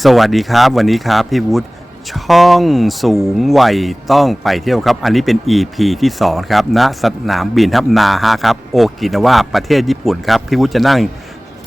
สวัสดีครับ วันนี้ครับพี่วุฒิช่องสูงวัยต้องไปเที่ยวครับ อันนี้เป็น EP ที่2ครับณสนามบินทับนาฮะครับโอกินาวาประเทศญี่ปุ่นครับ พี่วุฒิจะนั่ง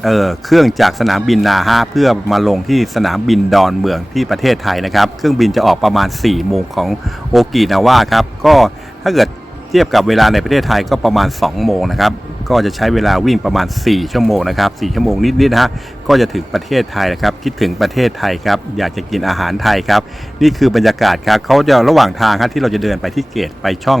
เเครื่องจากสนามบินนาฮะเพื่อมาลงที่สนามบินดอนเมืองที่ประเทศไทยนะครับ เครื่องบินจะออกประมาณ4โมงของโอกินาวาครับก็ถ้าเกิดเทียบกับเวลาในประเทศไทยก็ประมาณ 2 โมงนะครับ ก็จะใช้เวลาวิ่งประมาณ 4 ชั่วโมงนะครับ4ชั่วโมงนิดๆนะฮะก็จะถึงประเทศไทยนะครับ คิดถึงประเทศไทยครับ อยากจะกินอาหารไทยครับ นี่คือบรรยากาศครับเขาจะระหว่างทางครับที่เราจะเดินไปที่เกตไปช่อง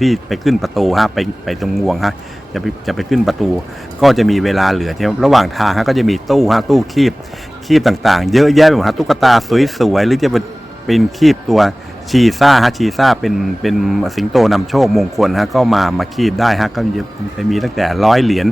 ที่ไปขึ้นประตูฮะไปไปตรงงวงฮะจะไปจะไปขึ้นประตู ก็จะมีเวลาเหลือใช่ระหว่างทางฮะก็จะมีตู้ฮะตู้คีบคีบต่างๆ เยอะแยะไปหมดฮะตุ๊กตาสวยๆหรือจะเป็น เป็นคีบตัวชีซ่าฮะชีซ่าเป็นเป็นสิงโตนำโชคมงคลฮะก็มามาคีบได้ฮะก็จะมีตั้งแต่ร้อยเหรียญ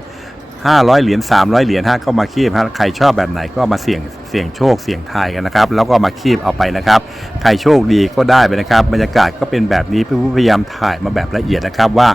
500เหรียญ300เหรียญฮะก็มาคีบฮะใครชอบแบบไหนก็มาเสี่ยงเสี่ยงโชคเสี่ยงทายกันนะครับ แล้วก็มาคีบเอาไปนะครับ ใครโชคดีก็ได้ไปนะครับ บรรยากาศก็เป็นแบบนี้พี่พยายามถ่ายมาแบบละเอียดนะครับว่า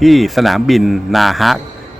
ที่สนามบินนาฮะ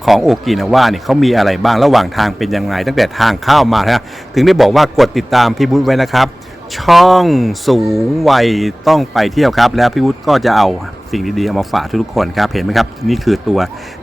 ของโอกินาวาเนี่ยเขามีอะไรบ้างระหว่างทางเป็นยังไง ตั้งแต่ทางเข้ามานะถึงได้บอกว่ากดติดตามพี่วุฒิไว้นะครับ ช่องสูงวัยต้องไปเที่ยวครับ แล้วพี่วุฒิก็จะเอาสิ่งดีๆเอามาฝากทุกๆคนครับเห็นไหมครับ นี่คือตัว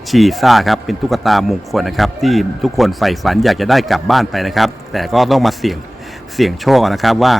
ชีซ่าครับเป็นตุ๊กตามงคลนะครับ ที่ทุกคนใฝ่ฝันอยากจะได้กลับบ้านไปนะครับ แต่ก็ต้องมาเสี่ยงเสี่ยงโชคนะครับว่า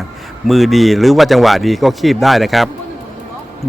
มือดีหรือว่าจังหวะดีก็คีบได้นะครับ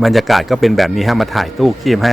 บรรยากาศก็เป็นแบบนี้ฮะมาถ่ายตู้คีบให้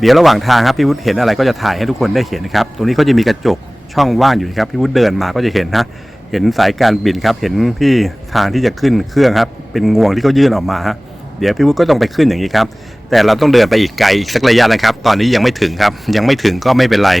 เดี๋ยวระหว่างทางครับพี่วุฒิเห็นอะไรก็จะถ่ายให้ทุกคนได้เห็นนะครับ ตรงนี้เขาจะมีกระจกช่องว่างอยู่ครับพี่วุฒิเดินมาก็จะเห็นนะ เห็นสายการบินครับ เห็นที่ทางที่จะขึ้นเครื่องครับ เป็นงวงที่เขายื่นออกมาฮะ เดี๋ยวพี่วุฒิก็ต้องไปขึ้นอย่างนี้ครับ แต่เราต้องเดินไปอีกไกลอีกสักระยะนะครับ ตอนนี้ยังไม่ถึงครับ ยังไม่ถึงก็ไม่เป็นไร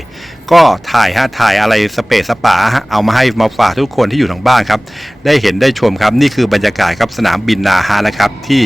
ก็ถ่ายฮะถ่ายอะไรสเปซสปาฮะเอามาให้มาฝากทุกคนที่อยู่ทางบ้านครับ ได้เห็นได้ชมครับ นี่คือบรรยากาศครับสนามบินนาฮานะครับที่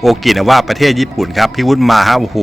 โอกินาวาประเทศญี่ปุ่นครับพี่วุฒิมาฮะโอ้โห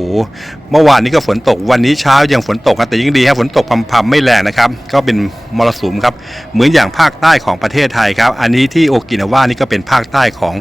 เมื่อวานนี้ก็ฝนตกวันนี้เช้ายังฝนตกครับแต่ยังดีครับฝนตกพรำๆไม่แรงนะครับ ก็เป็นมรสุมครับ เหมือนอย่างภาคใต้ของประเทศไทยครับ อันนี้ที่โอกินาวานี่ก็เป็นภาคใต้ของ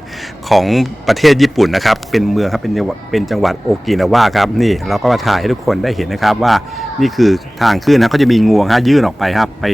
ของประเทศญี่ปุ่นนะครับ เป็นเมืองครับเป็นจังหวัดเป็นจังหวัดโอกินาวาครับนี่เราก็มาถ่ายให้ทุกคนได้เห็นนะครับว่านี่คือทางขึ้นนะเขาจะมีงวงฮะยื่นออกไปครับไป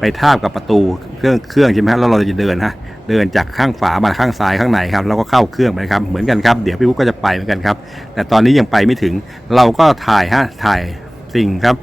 ไปทาบกับประตูเครื่องเครื่องใช่ไหมฮะแล้วเราจะเดินฮะเดินจากข้างฝามาข้างซ้ายข้างในครับแล้วก็เข้าเครื่องไปครับเหมือนกันครับเดี๋ยวพี่กุ๊กก็จะไปเหมือนกันครับแต่ตอนนี้ยังไปไม่ถึงเราก็ถ่ายฮะถ่ายสิ่งครับ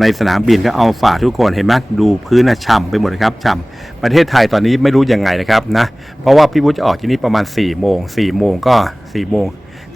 ในสนามบินก็เอาฝาทุกคนเห็นไหมดูพื้นนะฉ่ำไปหมดเลยครับฉ่ำประเทศไทยตอนนี้ไม่รู้ยังไงนะครับนะเพราะว่าพี่วุฒิจะออกที่นี่ประมาณ4ี่โมงสี่โมงก็4ี่โมง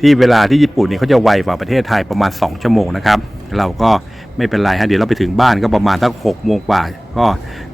ที่เวลาที่ญี่ปุ่นเนี่ยเขาจะไวกว่าประเทศไทยประมาณ 2 ชั่วโมงนะครับ เราก็ไม่เป็นไรฮะเดี๋ยวเราไปถึงบ้านก็ประมาณสักหกโมงกว่าก็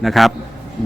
นะครับ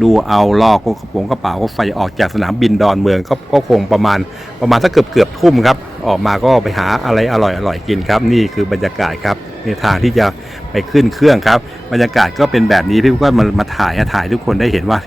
ดูเอาลอกกระโปรงกระเป๋าก็ไฟออกจากสนามบินดอนเมืองก็ก็คงประมาณประมาณสักเกือบเกือบทุ่มครับ ออกมาก็ไปหาอะไรอร่อยอร่อยกินครับ นี่คือบรรยากาศครับในทางที่จะไปขึ้นเครื่องครับ บรรยากาศก็เป็นแบบนี้พี่ก็มามาถ่ายฮะถ่ายทุกคนได้เห็นว่า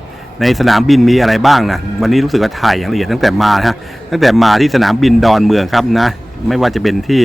ในสนามบินมีอะไรบ้างนะวันนี้รู้สึกว่าถ่ายอย่างละเอียดตั้งแต่มาฮะตั้งแต่มาที่สนามบินดอนเมืองครับนะ ไม่ว่าจะเป็นที่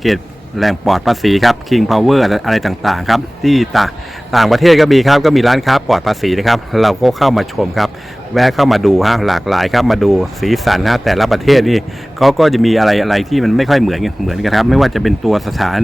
เกต แหล่งปลอดภาษีครับ King Power อะไรต่างๆครับ ที่ต่างต่างประเทศก็มีครับก็มีร้านค้าปลอดภาษีนะครับ เราก็เข้ามาชมครับ แวะเข้ามาดูฮะหลากหลายครับมาดูสีสันฮะแต่ละประเทศนี่เขาก็จะมีอะไรอะไรที่มันไม่ค่อยเหมือนกันเหมือนกันครับ ไม่ว่าจะเป็นตัวสถาน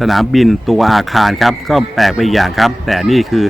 สนามบินตัวอาคารครับ ก็แปลกไปอย่างครับ แต่นี่คือ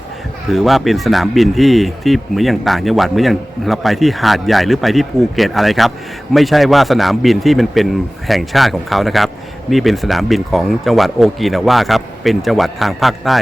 ถือว่าเป็นสนามบินที่ที่เหมือนอย่างต่างจังหวัดเหมือนอย่างเราไปที่หาดใหญ่หรือไปที่ภูเก็ตอะไรครับ ไม่ใช่ว่าสนามบินที่มันเป็นแห่งชาติของเขานะครับ นี่เป็นสนามบินของจังหวัดโอกินาวาครับเป็นจังหวัดทางภาคใต้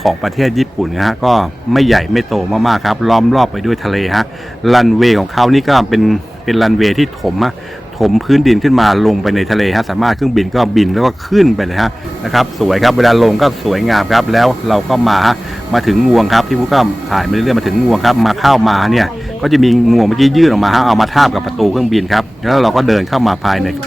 ของประเทศญี่ปุ่นนะฮะก็ไม่ใหญ่ไม่โตมากๆครับล้อมรอบไปด้วยทะเลฮะรันเวย์ของเขานี่ก็เป็นเป็นรันเวย์ที่ถมฮะ ถมพื้นดินขึ้นมาลงไปในทะเลฮะสามารถเครื่องบินก็บินแล้วก็ขึ้นไปเลยฮะนะครับสวยครับเวลาลงก็สวยงามครับ แล้วเราก็มาฮะมาถึงงวงครับที่ผู้ก็ถ่ายมาเรื่อยๆมาถึงงวงครับ มาเข้ามาเนี่ยก็จะมีงวงเมื่อกี้ยื่นออกมาฮะเอามาทาบกับประตูเครื่องบินครับแล้วเราก็เดินเข้ามาภายใน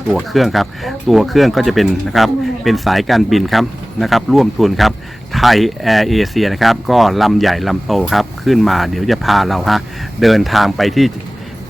ตัวเครื่องครับ ตัวเครื่องก็จะเป็นนะครับเป็นสายการบินครับนะครับร่วมทุนครับไทยแอร์เอเชียนะครับก็ลำใหญ่ลำโตครับขึ้นมาเดี๋ยวจะพาเราฮะเดินทางไปที่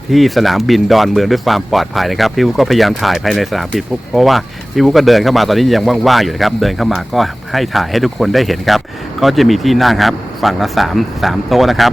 ที่สนามบินดอนเมืองด้วยความปลอดภัยนะครับพี่วุก็พยายามถ่ายภายในสนามบินเพราะว่าพี่วุก็เดินเข้ามาตอนนี้ยังว่างๆอยู่นะครับเดินเข้ามาก็ให้ถ่ายให้ทุกคนได้เห็นครับก็จะมีที่นั่งครับฝั่งละ 3 3 โต๊ะนะครับ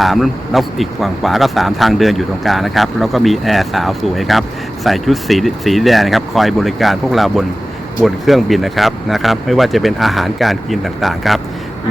3แล้วอีกฝั่งขวาก็ 3 ทางเดินอยู่ตรงกลางนะครับแล้วก็มีแอร์สาวสวยครับใส่ชุดสีสีแดงนะครับคอยบริการพวกเราบนบนเครื่องบินนะครับนะครับไม่ว่าจะเป็นอาหารการกินต่างๆครับ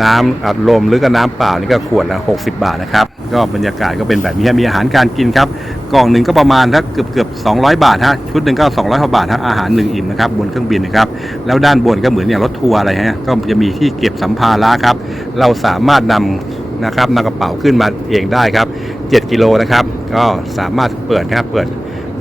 น้ำอัดลมหรือก็น้ำเปล่านี่ก็ขวดละ 60 บาทนะครับ ก็บรรยากาศก็เป็นแบบนี้มีอาหารการกินครับกล่องหนึ่งก็ประมาณถ้าเกือบเกือบ200 บาทฮะชุดหนึ่งก็200กว่าบาทฮะอาหารหนึ่งอิ่มนะครับบนเครื่องบินนะครับแล้วด้านบนก็เหมือนอย่างรถทัวร์อะไรฮะก็จะมีที่เก็บสัมภาระครับ เราสามารถนำนะครับนำกระเป๋าขึ้นมาเองได้ครับ 7 กิโลนะครับ ก็สามารถเปิดครับเปิด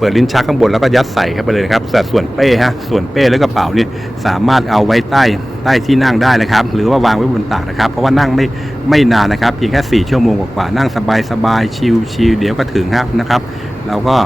เปิดลิ้นชักข้างบนแล้วก็ยัดใส่เข้าไปเลยครับแต่ส่วนเป้ฮะส่วนเป้และกระเป๋านี่สามารถเอาไว้ใต้ใต้ที่นั่งได้นะครับ หรือว่าวางไว้บนตักนะครับ เพราะว่านั่งไม่ไม่นานนะครับเพียงแค่ 4 ชั่วโมงกว่าๆนั่งสบายสบายชิลชิลเดี๋ยวก็ถึงครับนะครับ เราก็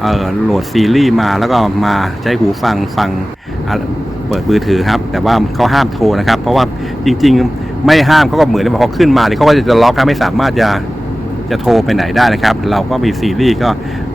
เออโหลดซีรีส์มาแล้วก็มาใช้หูฟังฟังเปิดมือถือครับ แต่ว่าเขาห้ามโทรนะครับ เพราะว่าจริง ๆ ไม่ห้ามเขาก็เหมือนว่าเขาขึ้นมาเนี่ยเขาก็จะล็อกครับไม่สามารถจะ จะโทรไปไหนได้นะครับ เราก็มีซีรีส์ก็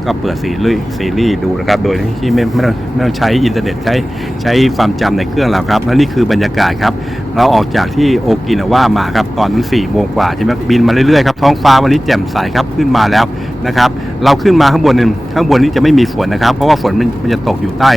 ก็เปิดซีรีส์ซีรีส์ดูนะครับ โดยที่ไม่ไม่ต้องไม่ต้องใช้อินเทอร์เน็ตใช้ใช้ความจำในเครื่องเราครับและนี่คือบรรยากาศครับ เราออกจากที่โอกินาว่ามาครับตอนนั้นสี่โมงกว่าใช่ไหมบินมาเรื่อยๆครับท้องฟ้าวันนี้แจ่มใสครับขึ้นมาแล้วนะครับ เราขึ้นมาข้างบนข้างบนนี้จะไม่มีฝนนะครับ เพราะว่าฝนมันมันจะตกอยู่ใต้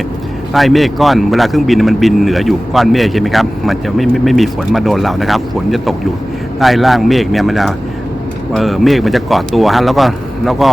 ใต้เมฆก้อนเวลาเครื่องบินมันบินเหนืออยู่ก้อนเมฆใช่ไหมครับ มันจะไม่ไม่ไม่มีฝนมาโดนเรานะครับ ฝนจะตกอยู่ใต้ล่างเมฆเนี่ยมันจะ เออเมฆมันจะเกาะตัวฮะแล้วก็แล้วก็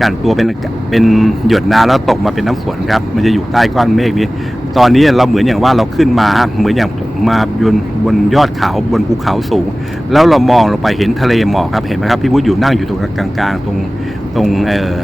กันตัวเป็นเป็นหยดน้ำแล้วตกมาเป็นน้ำฝนครับ มันจะอยู่ใต้ก้อนเมฆนี้ ตอนนี้เราเหมือนอย่างว่าเราขึ้นมาเหมือนอย่างมาบนบนยอดเขาบนภูเขาสูง แล้วเรามองลงไปเห็นทะเลหมอกครับเห็นไหมครับพี่วุฒิอยู่นั่งอยู่ตรงกลางๆ ตรงตรงเอ่อ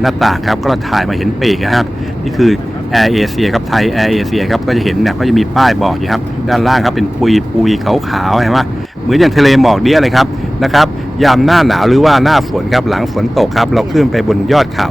หน้าต่างครับก็ถ่ายมาเห็นปีกนะครับนี่คือแอร์เอเชียครับไทยแอร์เอเชียครับก็จะเห็นเนี่ยก็จะมีป้ายบอกอยู่ครับ ด้านล่างครับเป็นปุยปุยขาวๆเห็นไหมเหมือนอย่างทะเลหมอกเดียเลยครับนะครับ ยามหน้าหนาวหรือว่าหน้าฝนครับหลังฝนตกครับ เราขึ้นไปบนยอดเขา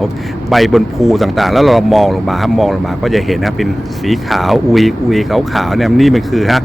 ใบบนภูต่างๆ แล้วเรามองลงมาครับมองลงมาก็จะเห็นนะเป็นสีขาวอุยอุยขาวๆเนี่ยนี่มันคือฮะ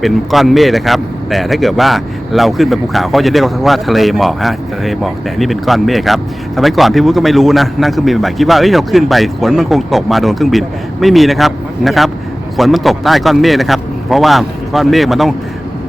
เป็นก้อนเมฆนะครับ แต่ถ้าเกิดว่าเราขึ้นไปภูเขาเขาจะเรียกว่าทะเลหมอกฮะทะเลหมอกแต่นี่เป็นก้อนเมฆครับสมัยก่อนพี่วุฒิก็ไม่รู้นะนั่งเครื่องบินใหม่คิดว่าเอ้ยเราขึ้นไปฝนมันคงตกมาโดนเครื่องบินไม่มีนะครับนะครับฝนมันตกใต้ก้อนเมฆนะครับ เพราะว่าก้อนเมฆมันต้อง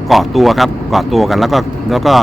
เกาะตัวครับเกาะตัวกันแล้วก็แล้วก็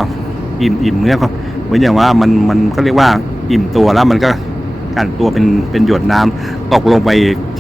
อิ่มอิ่มเนี่ยก็เหมือนอย่างว่ามันมันก็เรียกว่าอิ่มตัวแล้วมันก็กันตัวเป็นเป็นหยดน้ำตกลงไป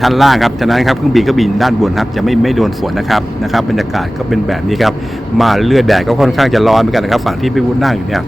ชั้นล่างครับฉะนั้นครับเครื่องบินก็บินด้านบนครับ จะไม่ไม่โดนฝนนะครับนะครับบรรยากาศก็เป็นแบบนี้ครับมาเลือดแดดก็ค่อนข้างจะร้อนเหมือนกันนะครับฝั่งที่พี่วุฒินั่งอยู่เนี่ย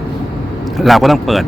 เราก็ต้องเปิด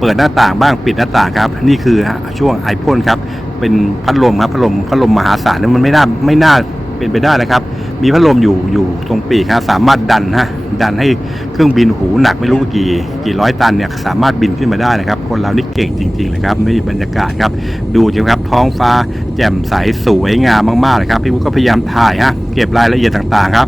เปิดหน้าต่างบ้างปิดหน้าต่างครับ นี่คือช่วงไอพ่นครับเป็นพัดลมครับพัดลมพัดลมมหาศาลเนี่ยมันไม่น่าไม่น่าเป็นไปได้นะครับ มีพัดลมอยู่อยู่ตรงปีกฮะสามารถดันฮะดันให้เครื่องบินหูหนักไม่รู้กี่กี่ร้อยตันเนี่ยสามารถบินขึ้นมาได้นะครับ คนเรานี่เก่งจริงๆเลยครับนี่บรรยากาศครับ ดูจิครับท้องฟ้าแจ่มใสสวยงามมากๆเลยครับพี่วุฒิก็พยายามถ่ายฮะเก็บรายละเอียดต่างๆครับ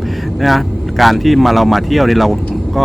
นะการที่มาเรามาเที่ยวเนี่ยเราก็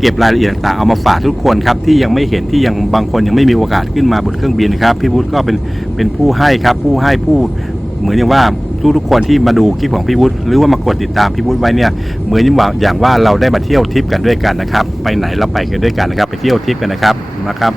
เก็บรายละเอียดต่างๆเอามาฝากทุกคนครับที่ยังไม่เห็นที่ยังบางคนยังไม่มีโอกาสขึ้นมาบนเครื่องบินครับพี่วุฒิก็เป็นเป็นผู้ให้ครับผู้ให้ผู้เหมือนอย่างว่า ทุกทุกคนที่มาดูคลิปของพี่วุฒิหรือว่ามากดติดตามพี่วุฒิไว้เนี่ยเหมือนอย่างว่าอย่างว่าเราได้มาเที่ยวทริปกันด้วยกันนะครับ ไปไหนเราไปกันด้วยกันนะครับ ไปเที่ยวทริปกันนะครับนะครับ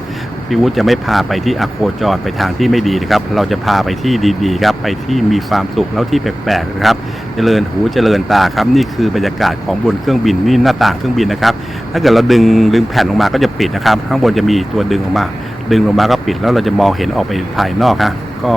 พี่วุฒิจะไม่พาไปที่อโคจรไปทางที่ไม่ดีนะครับ เราจะพาไปที่ดีๆครับ ไปที่มีความสุขแล้วที่แปลกๆนะครับ เจริญหูเจริญตาครับ นี่คือบรรยากาศของบนเครื่องบินนี่หน้าต่างเครื่องบินนะครับ ถ้าเกิดเราดึงดึงแผ่นลงมาก็จะปิดนะครับ ข้างบนจะมีตัวดึงออกมา ดึงลงมาก็ปิดแล้วเราจะมองเห็นออกไปภายนอกฮะก็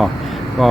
ก็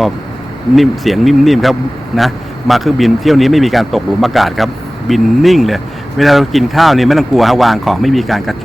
นิ่มเสียงนิ่มๆครับนะมาเครื่องบินเที่ยวนี้ไม่มีการตกหลุมอากาศครับ บินนิ่งเลย เวลาเรากินข้าวนี่ไม่ต้องกลัวฮะวางของไม่มีการกระ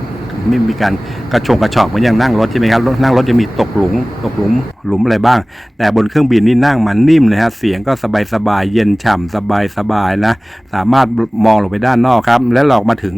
ไม่มีการกระชงกระชอกเหมือนอย่างนั่งรถใช่ไหมครับรถนั่งรถจะมีตกหลุมตกหลุมหลุมอะไรบ้าง แต่บนเครื่องบินนี่นั่งมันนิ่มเลยฮะเสียงก็สบายสบายเย็นฉ่ำสบายสบายนะ สามารถมองลงไปด้านนอกครับ และเรามาถึง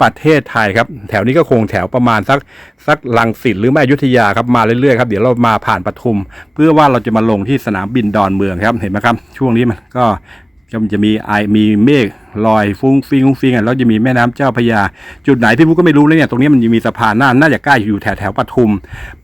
ประเทศไทยครับ แถวนี้ก็คงแถวประมาณสักสักลังสิตหรือไม่ยุธยาครับมาเรื่อยๆครับเดี๋ยวเรามาผ่านปทุม เพื่อว่าเราจะมาลงที่สนามบินดอนเมืองครับเห็นไหมครับ ช่วงนี้มันก็ ก็มันจะมีไอมีเมฆลอยฟุ้งฟิงฟุ้งฟิงอะแล้วจะมีแม่น้ำเจ้าพระยา จุดไหนพี่พุกก็ไม่รู้เลยเนี่ยตรงนี้มันจะมีสะพานน่าน่าจะใกล้อยู่แถวแถวปทุม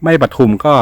ไม่ปทุมก็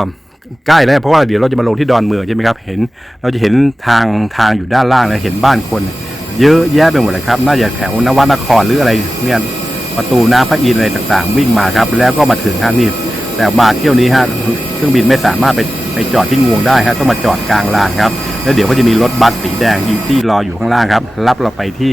ใกล้แล้วเพราะว่าเดี๋ยวเราจะมาลงที่ดอนเมืองใช่ไหมครับ เห็นเราจะเห็นทางทางอยู่ด้านล่างเลยเห็นบ้านคน เยอะแยะไปหมดเลยครับ น่าจะแถวนวนครหรืออะไรเนี่ยประตูน้ำพระอินทร์อะไรต่างๆ วิ่งมาครับ แล้วก็มาถึงฮะนี่แต่มาเที่ยวนี้ฮะเครื่องบินไม่สามารถไป ไปจอดที่งวงได้ฮะต้องมาจอดกลางลานครับ แล้วเดี๋ยวก็จะมีรถบัสสีแดงอยู่ที่รออยู่ข้างล่างครับ รับเราไปที่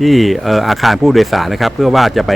ที่ออาคารผู้โดยสารนะครับ เพื่อว่าจะไป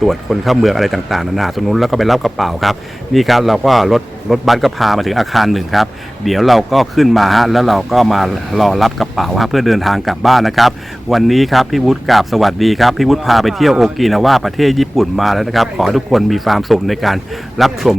ตรวจคนเข้าเมืองอะไรต่างๆนานาตรงนู้นแล้วก็ไปรับกระเป๋าครับ นี่ครับเราก็รถรถบัสก็พามาถึงอาคารหนึ่งครับ เดี๋ยวเราก็ขึ้นมาฮะแล้วเราก็มารอรับกระเป๋าฮะเพื่อเดินทางกลับบ้านนะครับ วันนี้ครับพี่วุฒิกราบสวัสดีครับพี่วุฒิพาไปเที่ยวโอกินาว่าประเทศญี่ปุ่นมาแล้วนะครับ ขอทุกคนมีความสุขในการรับชม